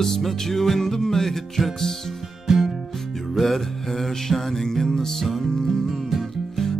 first met you in the matrix. Your red hair shining in the sun.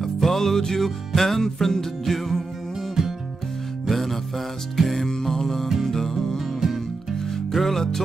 I followed you and friended you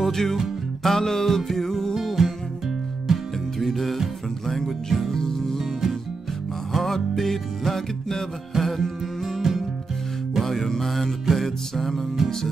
told you I love you In three different languages. My heart beat like it never had While your mind played Simon Says.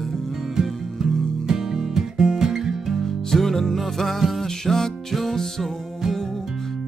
Soon enough I shocked your soul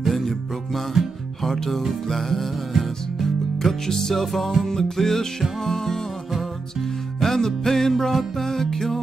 Then you broke my heart of glass. But cut yourself on the clear shards And the pain brought back your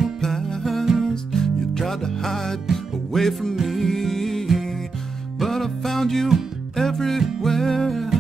hide away from me. But I found you everywhere.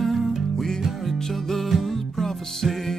We are each other's prophecy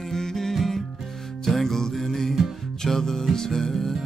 Tangled in each other's hair.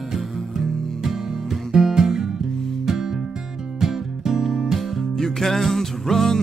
You can't run,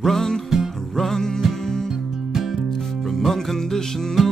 run, run from unconditional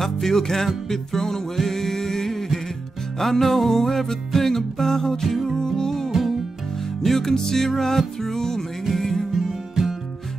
I feel can't be thrown away. I know everything about you. You can see right through me.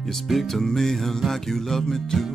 You speak to me like you love me too.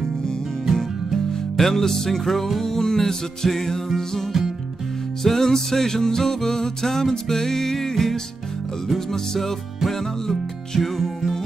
Endless synchronicities, sensations over time and space. I lose myself when I look at you.